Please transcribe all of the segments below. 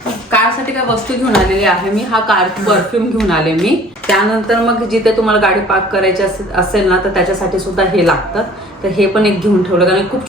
कारसाठी काय वस्तू घेऊन आलेली आहे मी. हा कार परफ्यूम घेऊन आले मी. त्यानंतर मग जिथे तुम्हाला गाडी पार्क करायची असेल ना तर त्याच्यासाठी सुद्धा हे लागतं तर हे पण एक घेऊन ठेवलं कारण खूप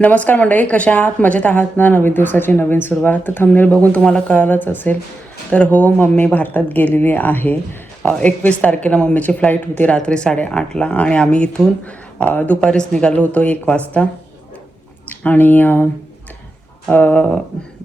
नमस्कार मंडळी कशा आहात? मजेत आहात ना? नवीन दिवसाची नवीन सुरुवात. तर थंबनेल बघून तुम्हाला कळालंच असेल. तर हो मम्मी भारतात गेलेली आहे. एकवीस तारखेला मम्मीची फ्लाईट होती रात्री साडेआठला आणि आम्ही इथून दुपारीच निघालो होतो एक वाजता. आणि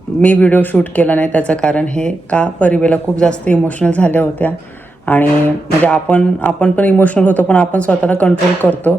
मी व्हिडिओ शूट केला नाही त्याचं कारण हे का परिवेला खूप जास्त इमोशनल झाल्या होत्या. आणि म्हणजे आपण आपण पण इमोशनल होतो पण आपण स्वतःला कंट्रोल करतो.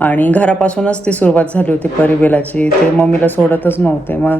आणि घरापासूनच ती सुरुवात झाली होती परिवेलाची. ते मम्मीला सोडतच नव्हते. मग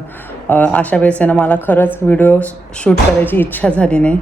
अशा वेळेस आहे ना मला खरंच व्हिडिओ शूट करायची इच्छा झाली नाही.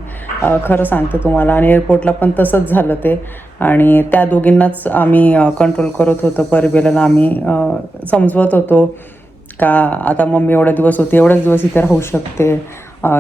खरं सांगते तुम्हाला. आणि एअरपोर्टला पण तसंच झालं ते. आणि त्या दोघींनाच आम्ही कंट्रोल करत होतो. परिवेलाला आम्ही समजवत होतो का आता मम्मी एवढा दिवस होते एवढाच दिवस इथे राहू शकते.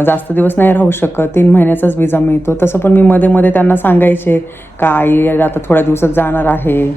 जास्त दिवस नाही राहू शकत तीन महिन्याचाच विजा मिळतो. तसं पण मी मध्ये मध्ये त्यांना सांगायचे का आई आता थोड्या दिवसात जाणार आहे.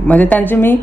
म्हणजे त्यांची मी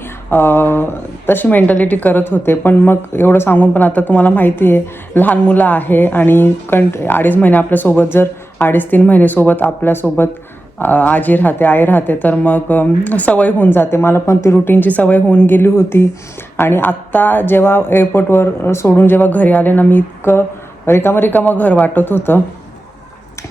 तशी मेंटॅलिटी करत होते. पण मग एवढं सांगून पण आता तुम्हाला माहिती आहे लहान मुलं आहे आणि कंट अडीच महिने आपल्यासोबत जर अडीच तीन महिनेसोबत आपल्यासोबत आजी राहते आई राहते तर मग सवय होऊन जाते. मला पण ती रुटीनची सवय होऊन गेली होती. आणि आत्ता जेव्हा एअरपोर्टवर सोडून जेव्हा घरी आले ना मी इतकं रिकामं रिकामं घर वाटत होतं.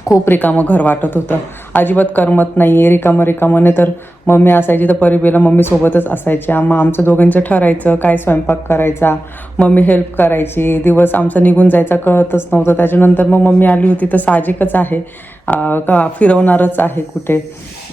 खूप रिकामं घर वाटत होतं. अजिबात करमत नाही आहे रिकामं रिकामं. नाही तर मम्मी असायची तर परिबीला मम्मीसोबतच असायच्या मग आमचं दोघांचं ठरायचं काय स्वयंपाक करायचा. मम्मी हेल्प करायची. दिवस आमचा निघून जायचा कळतच नव्हतं. त्याच्यानंतर मग मम्मी आली होती तर साहजिकच आहे. का फिरवणारच आहे कुठे.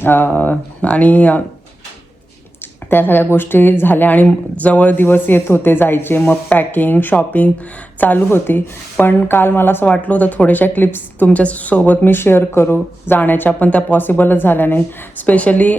आणि त्या सगळ्या गोष्टी झाल्या आणि जवळ दिवस येत होते जायचे मग पॅकिंग शॉपिंग चालू होती. पण काल मला असं वाटलं होतं थोड्याशा क्लिप्स तुमच्यासोबत मी शेअर करू. जाण्याच्या पण त्या पॉसिबलच झाल्या नाही. स्पेशली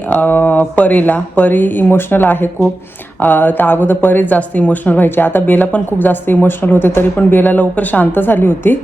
परीला. परी इमोशनल आहे खूप. त्या अगोदर परीच जास्त इमोशनल व्हायची. आता बेला पण खूप जास्त इमोशनल होते तरी पण बेला लवकर शांत झाली होती.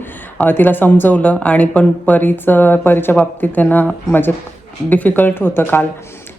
तिला समजवलं आणि पण परीचं परीच्या बाबतीत त्यांना म्हणजे डिफिकल्ट होतं काल.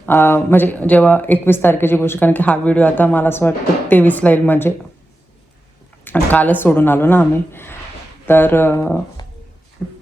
म्हणजे जेव्हा एकवीस तारखेची गोष्ट कारण की हा व्हिडिओ आता मला असं वाटतं तेवीसला येईल म्हणजे. कालच सोडून आलो ना आम्ही. तर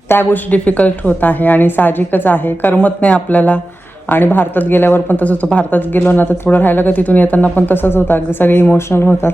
त्या गोष्टी डिफिकल्ट होत आहे आणि साहजिकच आहे. करमत नाही आपल्याला. आणि भारतात गेल्यावर पण तसंच होतं. भारतात गेलो ना तर थोडं राहिलं का तिथून येताना पण तसंच होतं. अगदी सगळे इमोशनल होतात.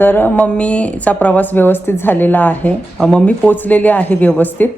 तर मम्मीचा प्रवास व्यवस्थित झालेला आहे. मम्मी पोचलेली आहे व्यवस्थित.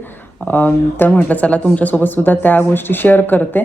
तर म्हटलं चला तुमच्यासोबत सुद्धा त्या गोष्टी शेअर करते.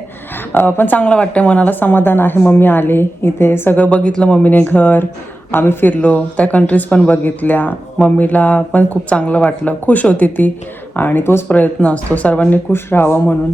पण चांगलं वाटतं मनाला समाधान आहे. मम्मी आले इथे सगळं बघितलं मम्मीने घर आम्ही फिरलो त्या कंट्रीज पण बघितल्या. मम्मीला पण खूप चांगलं वाटलं खुश होती ती. आणि तोच प्रयत्न असतो सर्वांनी खुश राहावं म्हणून.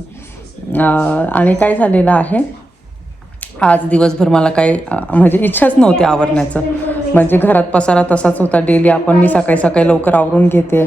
आणि काय झालेलं आहे आज दिवसभर मला काही म्हणजे इच्छाच नव्हती आवरण्याचं. म्हणजे घरात पसारा तसाच होता. डेली आपण मी सकाळी सकाळी लवकर आवरून घेते.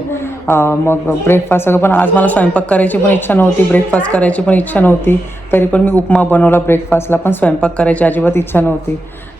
मग ब्रेकफास्ट सगळं. पण आज मला स्वयंपाक करायची पण इच्छा नव्हती. ब्रेकफास्ट करायची पण इच्छा नव्हती. तरी पण मी उपमा बनवला ब्रेकफास्टला पण स्वयंपाक करायची अजिबात इच्छा नव्हती.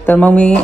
तर मग मी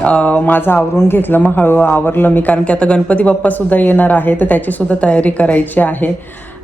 माझं आवरून घेतलं. मग हळू आवरलं मी. कारण की आता गणपती बाप्पासुद्धा येणार आहे. तर त्याचीसुद्धा तयारी करायची आहे.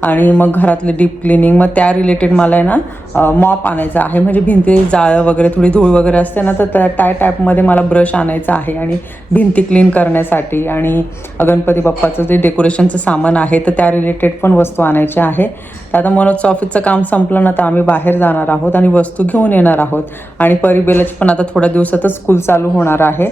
आणि मग घरातले डीप क्लिनिंग मग त्या रिलेटेड मला आहे ना मॉप आणायचा आहे. म्हणजे भिंती जाळं वगैरे थोडी धूळ वगैरे असते ना तर त्या टाय टाईपमध्ये मला ब्रश आणायचा आहे आणि भिंती क्लीन करण्यासाठी. आणि गणपती बाप्पाचं जे डेकोरेशनचं सामान आहे तर त्या रिलेटेड पण वस्तू आणायच्या आहे. तर आता मनोज ऑफिसचं काम संपलं ना तर आम्ही बाहेर जाणार आहोत आणि वस्तू घेऊन येणार आहोत. आणि परिबेलाची पण आता थोड्या दिवसातच स्कूल चालू होणार आहे.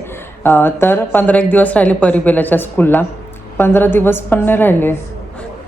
तर पंधरा एक दिवस राहिले परिबेलाच्या स्कूलला. पंधरा दिवस पण नाही राहिले.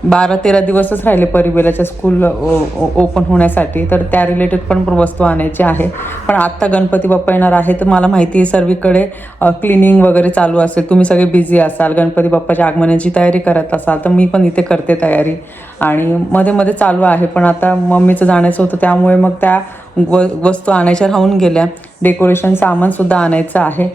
बारा तेरा दिवसच राहिले परिबेलाच्या स्कूल ओपन होण्यासाठी. तर त्या रिलेटेड पण वस्तू आणायची आहे. पण आत्ता गणपती बाप्पा येणार आहे तर मला माहिती आहे सर्वीकडे क्लिनिंग वगैरे चालू असेल. तुम्ही सगळे बिझी असाल गणपती बाप्पाच्या आगमनाची तयारी करत असाल तर मी पण इथे करते तयारी. आणि मध्ये मध्ये चालू आहे पण आता मम्मीचं जाण्याचं होतं त्यामुळे मग त्या व वस्तू आणायच्या राहून गेल्या. डेकोरेशन सामानसुद्धा आणायचं आहे.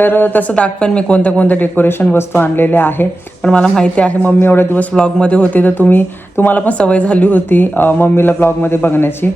तर तसं दाखवेन मी कोणत्या कोणत्या डेकोरेशन वस्तू आणलेल्या आहे. पण मला माहिती आहे मम्मी एवढ्या दिवस ब्लॉगमध्ये होते तर तुम्ही तुम्हाला पण सवय झाली होती मम्मीला ब्लॉगमध्ये बघण्याची.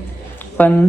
पण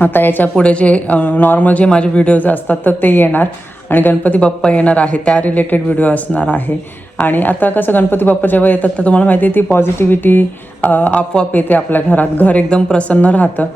आता याच्यापुढे जे नॉर्मल जे माझे व्हिडिओज असतात तर ते येणार. आणि गणपती बाप्पा येणार आहे त्या रिलेटेड व्हिडिओ असणार आहे. आणि आता कसं गणपती बाप्पा जेव्हा येतात तर तुम्हाला माहिती आहे ती पॉझिटिव्हिटी आपोआप येते आपल्या घरात. घर एकदम प्रसन्न राहतं.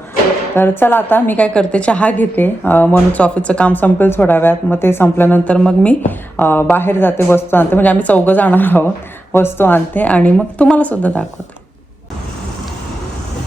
तर चला आता मी काय करते चहा घेते. मनूचं ऑफिसचं काम संपेल थोड्या वेळात मग ते संपल्यानंतर मग मी बाहेर जाते वस्तू आणते. म्हणजे आम्ही चौघं जाणार आहोत. वस्तू आणते आणि मग तुम्हाला सुद्धा दाखवते.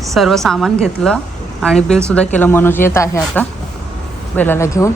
सर्व सामान घेतलं आणि बिलसुद्धा केलं. मनोज येत आहे आता. बेलाला घेऊन.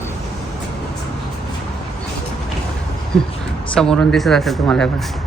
समोरून दिसत असेल तुम्हाला बघा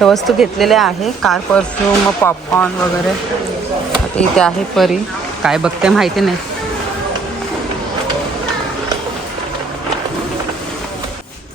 तर वस्तू घेतलेल्या आहे कार परफ्यूम पॉपकॉर्न वगैरे. आता इथे आहे परी. काय बघते माहिती नाही.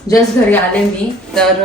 जस्ट घरी आले मी तर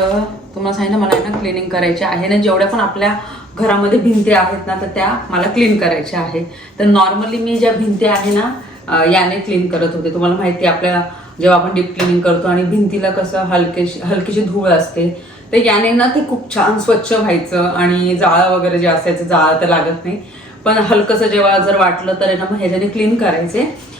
तुम्हाला सांगितलं मला ना क्लिनिंग करायची आहे. ना जेवढ्या पण आपल्या घरामध्ये भिंती आहेत ना तर त्या मला क्लीन करायच्या आहे. तर नॉर्मली मी ज्या भिंती आहे ना याने क्लीन करत होते. तुम्हाला माहिती आहे आपल्या जेव्हा आपण डीप क्लिनिंग करतो आणि भिंतीला कसं हलकेशी हलकीशी धूळ असते तर याने ना ते खूप छान स्वच्छ व्हायचं आणि जाळं वगैरे जे असायचं जाळं तर लागत नाही. पण हलकंसं जेव्हा जर वाटलं तर ना मग ह्याच्याने क्लीन करायचे.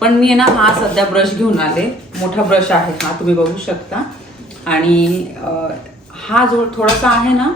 पण मी ना हा सध्या ब्रश घेऊन आले. मोठा ब्रश आहे हा तुम्ही बघू शकता. आणि हा जो थोडासा आहे ना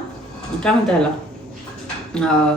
काय म्हणता याला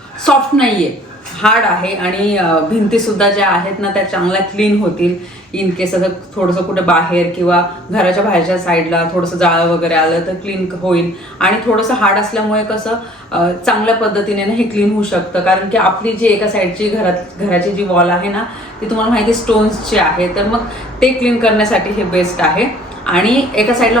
सॉफ्ट नाही आहे हार्ड आहे आणि भिंतीसुद्धा ज्या आहेत ना त्या चांगल्या क्लीन होतील. इन केस असं थोडंसं कुठं बाहेर किंवा घराच्या बाहेरच्या साईडला थोडंसं जाळं वगैरे आलं तर क्लीन होईल. आणि थोडंसं हार्ड असल्यामुळे कसं चांगल्या पद्धतीने ना हे क्लीन होऊ शकतं. कारण की आपली जी एका साईडची घरात घराची जी वॉल आहे ना ती तुम्हाला माहिती स्टोन्सची आहे. तर मग ते क्लीन करण्यासाठी हे बेस्ट आहे. आणि एका साईडला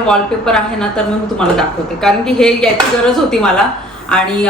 वॉलपेपर आहे ना तर मग मी तुम्हाला दाखवते. कारण की हे याची गरज होती मला. आणि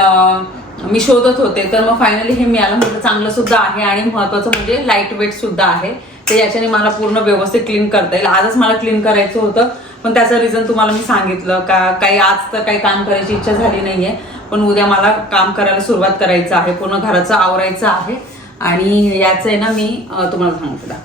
मी शोधत होते. तर मग फायनली हे मिळालं. म्हटलं चांगलं सुद्धा आहे. आणि महत्वाचं म्हणजे लाइट वेट सुद्धा आहे. तर याच्याने मला पूर्ण व्यवस्थित क्लीन करता येईल. आजच मला क्लीन करायचं होतं पण त्याचं रिझन तुम्हाला मी सांगितलं. का काही आज तर काही काम करायची इच्छा झाली नाहीये पण उद्या मला काम करायला सुरुवात करायचं आहे. पूर्ण घराचं आवरायचं आहे. आणि याचं आहे ना मी तुम्हाला सांगते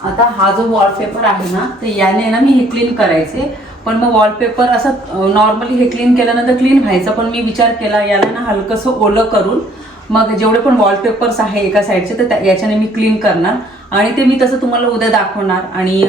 आता हा जो वॉलपेपर आहे ना तर याने ना मी हे क्लीन करायचे. पण मग वॉलपेपर असं नॉर्मली हे क्लीन केल्यानंतर क्लीन व्हायचं पण मी विचार केला याला ना हलकंसं ओलं करून मग जेवढे पण वॉलपेपर्स आहे एका साईडचे तर याच्याने मी क्लीन करणार. आणि ते मी तसं तुम्हाला उद्या दाखवणार. आणि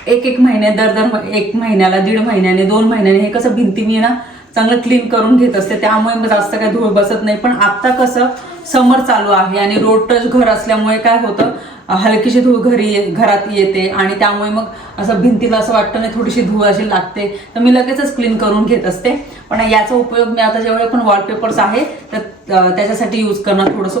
एक एक महिन्या दर दर एक महिन्याला दीड महिन्याने दोन महिन्याने हे कसं भिंती मी ना चांगलं क्लीन करून घेत असते. त्यामुळे मग जास्त काही धूळ बसत नाही. पण आत्ता कसं समर चालू आहे आणि रोड टच घर असल्यामुळे काय होतं हलकीशी धूळ घरी घरात येते आणि त्यामुळे मग असं भिंतीला असं वाटतं नाही थोडीशी धूळ अशी लागते. तर मी लगेचच क्लीन करून घेत असते. पण याचा उपयोग मी आता जेवढे पण वॉलपेपर्स आहे तर त्याच्यासाठी यूज करणार थोडंसं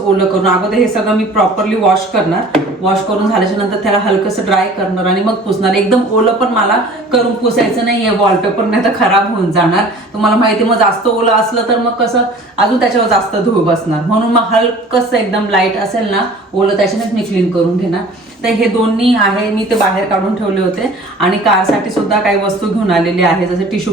ओलं करून अगोदर हे सगळं मी प्रॉपरली वॉश करणार. वॉश करून झाल्याच्यानंतर त्याला हलकंसं ड्राय करणार आणि मग पुसणार. एकदम ओलं पण मला करून पुसायचं नाही आहे वॉलपेपर नाही तर खराब होऊन जाणार. तुम्हाला माहिती मग जास्त ओलं असलं तर मग कसं? अजून त्याच्यावर जास्त धूळ बसणार. म्हणून मग हलकंसं एकदम लाइट असेल ना ओलं त्याच्यानेच मी क्लीन करून घेणार. तर हे दोन्ही आहे. मी ते बाहेर काढून ठेवले होते. आणि कारसाठी सुद्धा काही वस्तू घेऊन आलेली आहे. जसं टिश्यू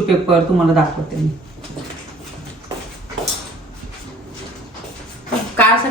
पेपर तुम्हाला दाखवते मी.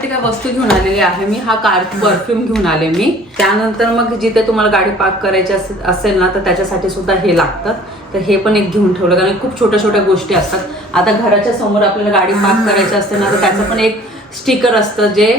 कारसाठी काय वस्तू घेऊन आलेली आहे मी. हा कार परफ्यूम घेऊन आले मी. त्यानंतर मग जिथे तुम्हाला गाडी पार्क करायची असेल ना तर त्याच्यासाठी सुद्धा हे लागतं तर हे पण एक घेऊन ठेवलं. कारण खूप छोट्या छोट्या गोष्टी असतात. आता घराच्या समोर आपल्याला गाडी पार्क करायची असते ना तर त्याचं पण एक स्टिकर असतं जे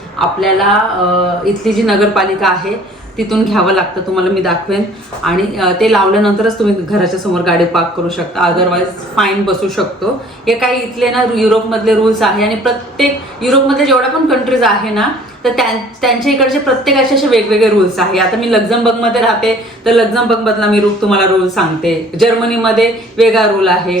आपल्याला इथली जी नगरपालिका आहे तिथून घ्यावं लागतं तुम्हाला मी दाखवेन. आणि ते लावल्यानंतरच तुम्ही घराच्या समोर गाडी पार्क करू शकता. अदरवाईज फाईन बसू शकतो. हे काही इथले ना युरोपमधले रूल्स आहे आणि प्रत्येक युरोपमधले जेवढ्या पण कंट्रीज आहे ना तर त्यांच्या इकडचे प्रत्येकाचे असे वेगवेगळे रूल्स आहे. आता मी लक्झमबर्गमध्ये राहते तर लक्झमबर्गमधला मी रूल तुम्हाला रूल सांगते. जर्मनीमध्ये वेगळा रूल आहे.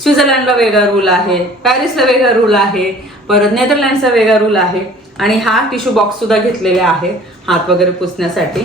स्वित्झर्लंडला वेगळा रूल आहे. पॅरिसला वेगळा रूल आहे. परत नेदरलँडचा वेगळा रूल आहे. आणि हा टिश्यू बॉक्ससुद्धा घेतलेले आहे हात वगैरे पुसण्यासाठी.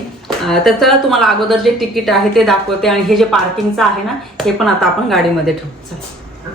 तर चला तुम्हाला अगोदर जे तिकीट आहे ते दाखवते आणि हे जे पार्किंगचं आहे ना हे पण आता आपण गाडीमध्ये ठेवू. चला.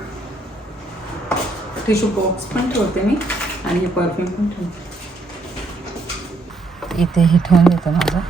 टिश्यू बॉक्स पण ठेवते मी आणि हे परफ्यूम पण ठेवते. इथे हे ठेवून देतो माझं.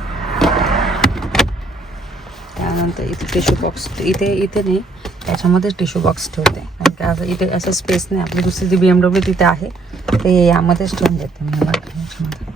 त्यानंतर इथे टिश्यू बॉक्स इथे इथे नाही. त्याच्यामध्ये टिश्यू बॉक्स ठेवते. कारण की असं इथे असं स्पेस नाही. आपली दुसरी जी बी एम डब्ल्यू तिथे आहे ते यामध्येच ठेवून देते मी याच्यामध्ये.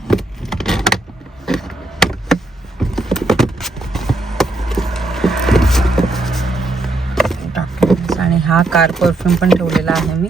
आणि हा कार परफ्यूम पण ठेवलेला आहे मी.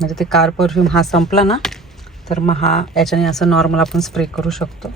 म्हणजे ते कार परफ्यूम हा संपला ना तर मग हा याच्याने असं नॉर्मल आपण स्प्रे करू शकतो.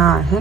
हा आहे.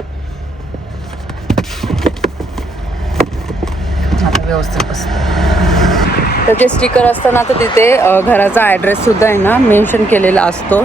आता व्यवस्थित बसतं. तर ते स्टिकर असताना तर तिथे घराचा ॲड्रेससुद्धा आहे ना मेन्शन केलेला असतो.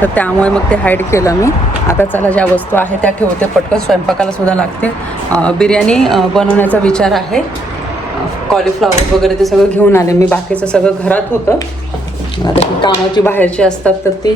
तर त्यामुळे मग ते हाईड केलं मी. आता चला ज्या वस्तू आहे त्या ठेवते पटकन. स्वयंपाकाला सुद्धा लागते बिर्याणी बनवण्याचा विचार आहे. कॉलीफ्लॉवर वगैरे ते सगळं घेऊन आले. मी बाकीचं सगळं घरात होतं. आता कामाची बाहेरची असतात तर ती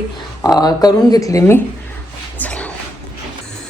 करून घेतली मी.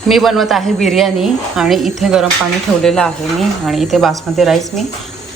मी बनवत आहे बिर्याणी आणि इथे गरम पाणी ठेवलेलं आहे मी आणि इथे बासमती राईस मी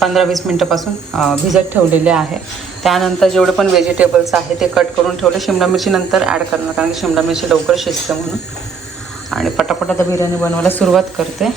पंधरा वीस मिनटापासून भिजत ठेवलेले आहे. त्यानंतर जेवढे पण व्हेजिटेबल्स आहे ते कट करून ठेवले. शिमला मिरची नंतर ॲड करणार कारण की शिमला मिरची लवकर शिजते म्हणून. आणि पटापट आता बिर्याणी बनवायला सुरुवात करते.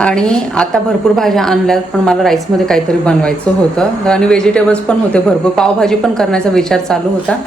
आणि आता भरपूर भाज्या आणल्यात पण मला राईसमध्ये काहीतरी बनवायचं होतं. आणि व्हेजिटेबल्स पण होते भरपूर. पावभाजी पण करण्याचा विचार चालू होता.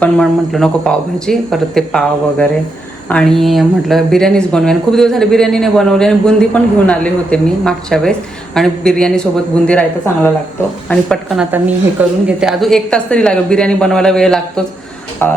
पण मग म्हटलं नको पावभाजी परत ते पाव वगैरे. आणि म्हटलं बिर्याणीच बनवूया आणि खूप दिवस झाले बिर्याणी नाही बनवली आणि बुंदी पण घेऊन आले होते मी मागच्या वेळेस. आणि बिर्याणीसोबत बुंदी रायता चांगला लागतो. आणि पटकन आता मी हे करून घेते. अजून एक तास तरी लागेल. बिर्याणी बनवायला वेळ लागतोच.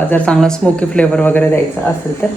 जर चांगला स्मोकी फ्लेवर वगैरे द्यायचा असेल तर.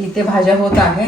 इथे भाज्या होत आहे.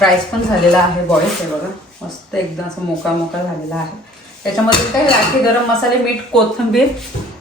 राईस पण झालेला आहे बॉईल हे बघा. मस्त एकदम असं मोका मोका झालेला आहे. त्याच्यामध्ये काही राखी गरम मसाले मीठ कोथिंबीर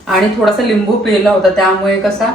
आणि थोडासा लिंबू पिळला होता त्यामुळे कसा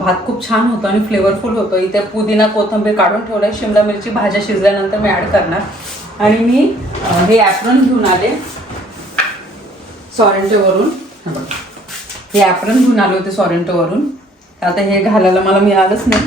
भात खूप छान होतो आणि फ्लेवरफुल होतो. इथे पुदिना कोथिंबीर काढून ठेवलाय शिमला मिरची भाज्या शिजल्यानंतर मी ॲड करणार. आणि मी हे ॲप्रन घेऊन आले. सॉरेंटोवरून. हे ॲप्रन घेऊन आले होते सॉरेंटोवरून. आता हे घालायला मला मिळालंच नाही.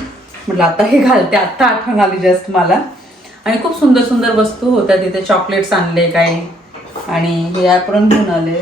म्हटलं आता हे घालते आत्ता आठवण आली जस्ट मला. आणि खूप सुंदर सुंदर वस्तू होत्या तिथे. चॉकलेट्स आणले काही आणि हे ॲप्रन घेऊन आले.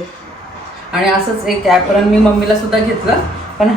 आणि असंच एक ॲप्रन मी मम्मीला सुद्धा घेतलं. पण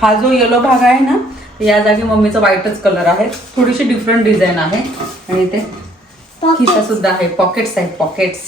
हा जो येलो भाग आहे ना या जागी मम्मीचा व्हाईटच कलर आहे. थोडीशी डिफरंट डिझाईन आहे. आणि ते खिसा सुद्धा आहे. पॉकेट्स आहेत पॉकेट्स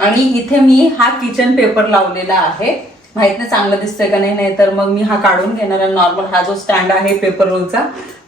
आणि इथे मी हा किचन पेपर लावलेला आहे. माहीत नाही चांगलं दिसतंय का नाही नाही तर मग मी हा काढून घेणार आहे नॉर्मल हा जो स्टँड आहे पेपर रोलचा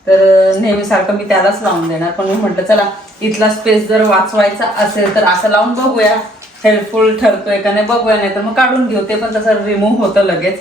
तर नेहमीसारखं मी त्यालाच लावून देणार. पण मी म्हटलं चला इथला स्पेस जर वाचवायचा असेल तर असं लावून बघूया. हेल्पफुल ठरतोय का नाही बघूया नाही तर मग काढून घेऊ. ते पण तसं रिमूव्ह होतं लगेच.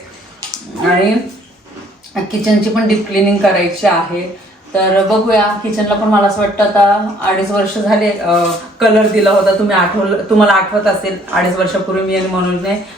आणि किचनची पण डीप क्लिनिंग करायची आहे. तर बघूया किचनला पण मला असं वाटतं आता अडीच वर्ष झाले कलर दिला होता. तुम्ही आठवलं तुम्हाला आठवत असेल अडीच वर्षापूर्वी मी आणि म्हणून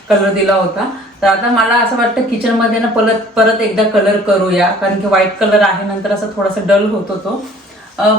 कलर दिला होता. तर आता मला असं वाटतं किचनमध्ये ना परत परत एकदा कलर करूया. कारण की व्हाईट कलर आहे नंतर असं थोडासा डल होतो तो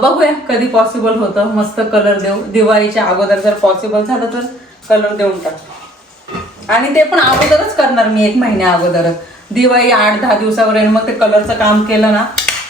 बघूया कधी पॉसिबल होतं. मस्त कलर देऊ. दिवाळीच्या अगोदर जर पॉसिबल झालं तर. कलर देऊन टाकतो आणि ते पण अगोदरच करणार मी एक महिन्या अगोदरच दिवाळी आठ दहा दिवसावर आणि मग ते कलरचं काम केलं ना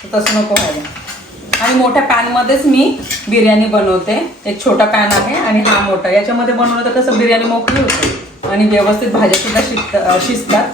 तर तसं नको व्हायला. आणि मोठ्या पॅनमध्येच मी बिर्याणी बनवते. एक छोटा पॅन आहे आणि हा मोठा. याच्यामध्ये बनवलं तर कसं बिर्याणी मोकळी होते. आणि व्यवस्थित भाज्यासुद्धा शिजत शिजतात.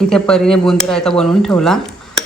इथे परीने बुंदी रायता बनवून ठेवला.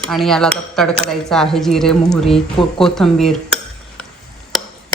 आणि याला आता तडका द्यायचा आहे जिरे मोहरी को कोथंबीर.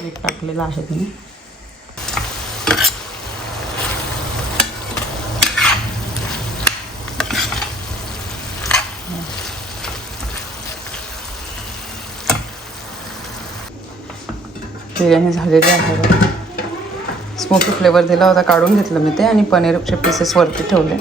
मीठ टाकलेलं आहे तुम्ही बिर्याणी झालेली आहे स्मोकी फ्लेवर दिला होता काढून घेतलं मी ते आणि पनीरचे पीसेस वरती ठेवले.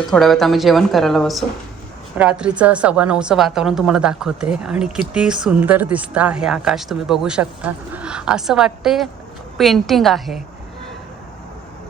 तर थोड्या वेळात आम्ही जेवण करायला बसू. रात्रीचं सव्वा नऊचं वातावरण तुम्हाला दाखवते आणि किती सुंदर दिसतं आहे आकाश तुम्ही बघू शकता. असं वाटते पेंटिंग आहे.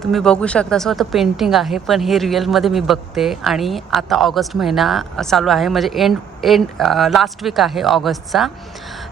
तुम्ही बघू शकता असं वाटतं पेंटिंग आहे पण हे रिअलमध्ये मी बघते आणि आता ऑगस्ट महिना चालू आहे. म्हणजे एंड एंड लास्ट वीक आहे ऑगस्टचा.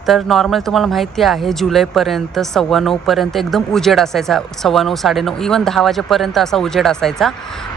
तर नॉर्मल तुम्हाला माहिती आहे जुलैपर्यंत सव्वा नऊपर्यंत एकदम उजेड असायचा. सव्वा नऊ साडेनऊ इवन दहा वाजेपर्यंत असा उजेड असायचा.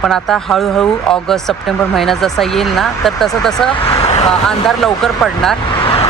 पण आता हळूहळू ऑगस्ट सप्टेंबर महिना जसा येईल ना तर तसं तसं अंधार लवकर पडणार.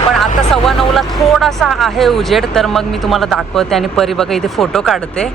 पण आता सव्वा नऊला थोडासा आहे उजेड तर मग मी तुम्हाला दाखवते आणि परी बघा इथे फोटो काढते.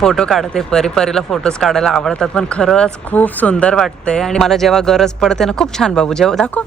फोटो काढते परी. परीला फोटोज काढायला आवडतात पण खरंच खूप सुंदर वाटतंय. आणि मला जेव्हा गरज पडते ना खूप छान बाबू जेव्हा दाखव.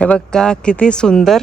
हे बघ का किती सुंदर.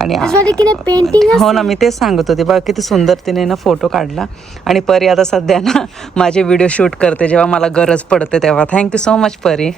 आणि पेंटिंग हो ना मी तेच सांगत होते. बघा किती सुंदर तिने ना फोटो काढला. आणि परी आता सध्या ना माझे व्हिडिओ शूट करते जेव्हा मला गरज पडते तेव्हा. थँक्यू सो मच परी.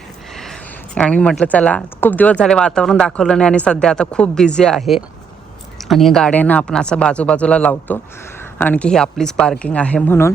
आणि म्हटलं चला खूप दिवस झाले वातावरण दाखवलं नाही आणि सध्या आता खूप बिझी आहे. आणि गाड्यांना आपण असं बाजूबाजूला लावतो. आणखी ही आपलीच पार्किंग आहे म्हणून.